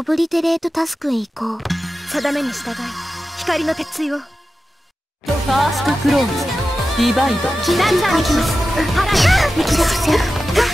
オブリテレートタスクへ行こう。定めに従い光の鉄槌を。ファーストクローズディバイド緊急回避ます。払力作戦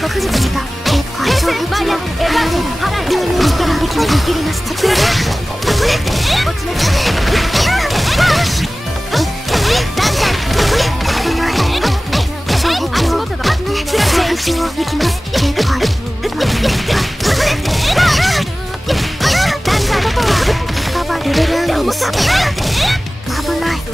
極術した結構平衝撃を成マイヤーエヴァン払えルー。メン力力に切りました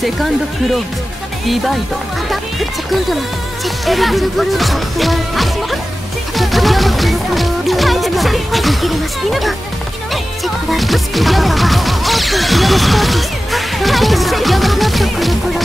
セカンドクローズディバイドアタックセクンドマンチェックブルブルブルショットワン足元竹プロのクルクルルーメンストラ切りました犬がチェックラットスピードがオープンヨルスポーティスローテーションヨルノットクルクル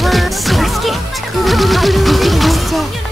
回し好きブルブルブルブル転生ヘイ耐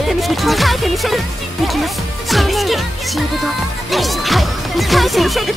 えてみせる耐えてみせるいきます正面シールドよいしょはい耐えてみせる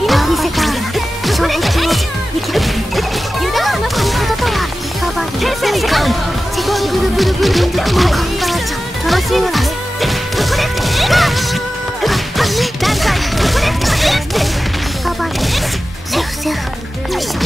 今見せた衝撃をいきます油断のこのこととはリカバリー転生セカンドチェックブルブルブルブルコンバージョントラスーラスここでダンザーこでリカバリーセフセフよいしょ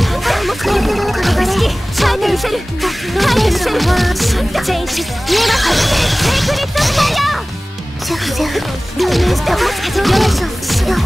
もうくるくるくるくる耐えてみせる耐えてみせるチェインシス見えますセークリットファイヤーセフセフルーメンストラよ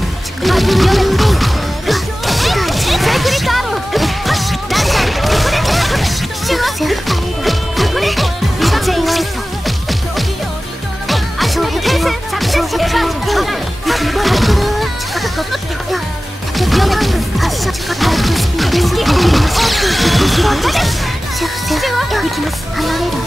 いしょよチクルブルブルブルセークリットアローダンザーここでセフセフここでチェフセフよ行きます離れる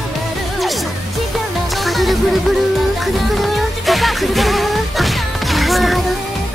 よいしょ近ブルブルブルくるくるくるくるくる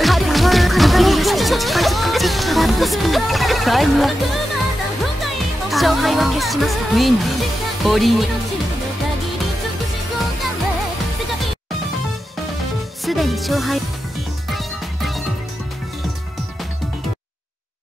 回る回る回る近づくチェックラットスピンタイムアップ勝敗は決しましたウィンナー堀江すでに勝敗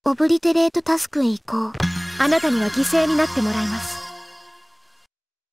オブリテレートタスクへ行こう。あなたには犠牲になってもらいます。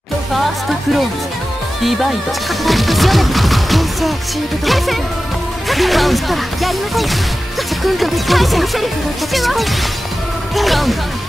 ファーストクローズディバイドシールド。ン。ストラやりますねセクン。ドビタルセン。プロテクション。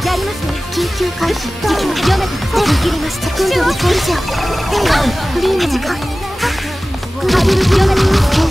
やりますね緊急回避読めた切りますセクン。ドビタルセン。フリーの時間ブルブルブルブ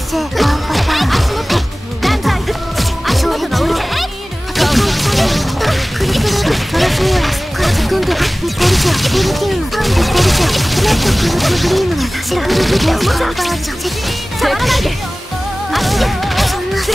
ルブルコンバージョンセ触らないで足でそんな。リ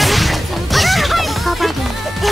カバー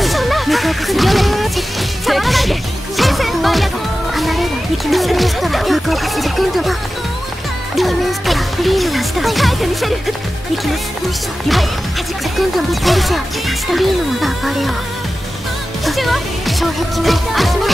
そんな向こうから読め触らないで先生マイヤー離れるルーメンストラ向こうかセクンドがルーメンストラフリームの下耐えてみせるいきますよいしょはいセクンドビームの流れを中央障壁の足元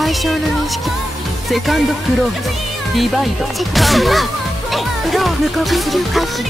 対象の認識。セカンドクローズディバイド。チェックす。る裏を向こうかす。る回避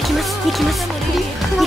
いきます。いきます。い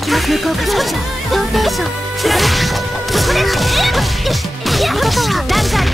きます。向こうかす。るローテーションそれいやことはダンザー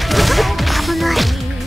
危ない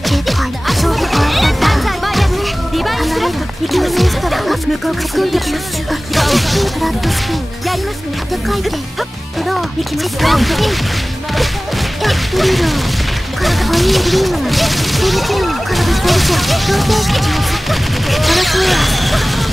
警戒障壁ダンはザーマイヤーリバインスラットいきます。ルーメンストラ向こうからセクンドキます。フラットスピンやります。ね縦回転ブローいきます。セカンドインやブリロー体ホイーグリームのセルティウム体スペルションローテーションしますトラス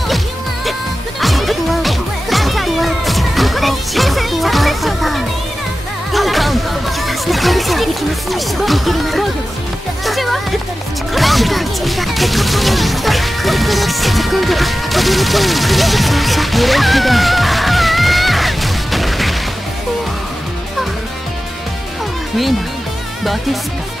ウィナーバティスタ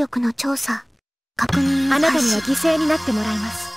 力の調査確認あなたには犠牲になってもらいます。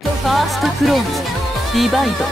ファーストクローズディバイド。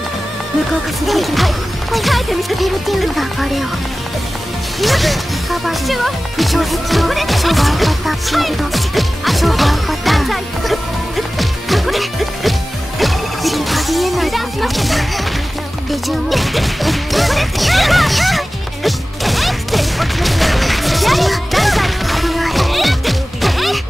無効化するはい。てみせペルティウムがバレオカバー父は障壁を障害パターンシールドパターン断罪ここでありえない。油断しましたレジュム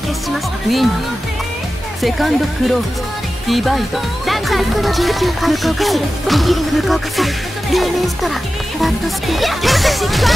決しました。ウィナーセカンドクローズディバイド。断罪この緊急回復する握り無効化するルーメンストラフラットスピー天使シックカ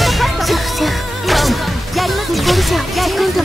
ッセーフセーフトやりますミカルセオセコンド。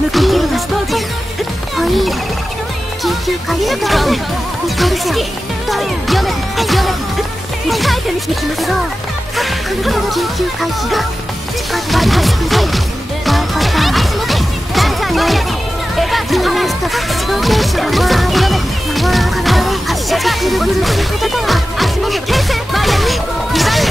無効切りますポイン緊急回復ミカルセオ読め読め耐えてみせきますドローくるくる緊急回避力バイパスピード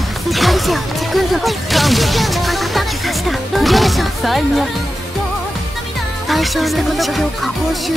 ボーナスヨネミカルセオセクンドム力叩き出したローテーションタイムアップ対象の認識を下方修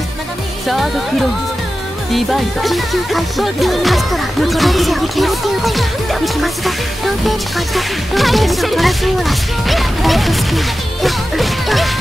サードクローズディバイド緊急回避ルーメンストラミカルセオケルティウム行きますがローテーションローテーショントラスモーラスライトスピンロ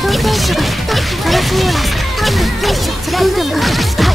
ーテーショントラスモーラスタンドテーションセクンドム回すヨ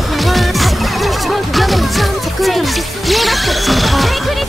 ネションセクンドム見えます進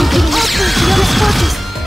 くるくるくるくる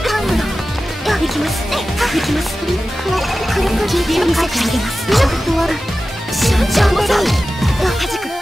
緊急回避あげますショットワルシャンシャンベリーはじくや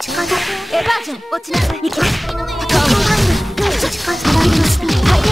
力エヴァージョン落ちなさい行きますタコハンド力ライトスピンはい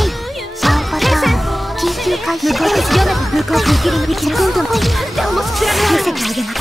シャンパターン緊急回避向こうですよ向こう握りの行きますセコンドムでもすら見せてあげます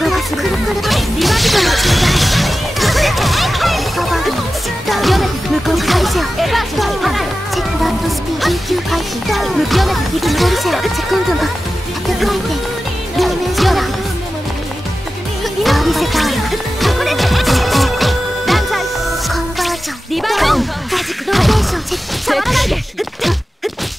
向こうがするくるくるリバジドのカバー読め向こうがカルセオエヴァージョン払うセクラットスピン緊急回避向き読め行きミカルセオセコンドム縦回転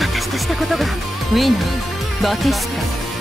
私としたことが。プウィナーバティスタ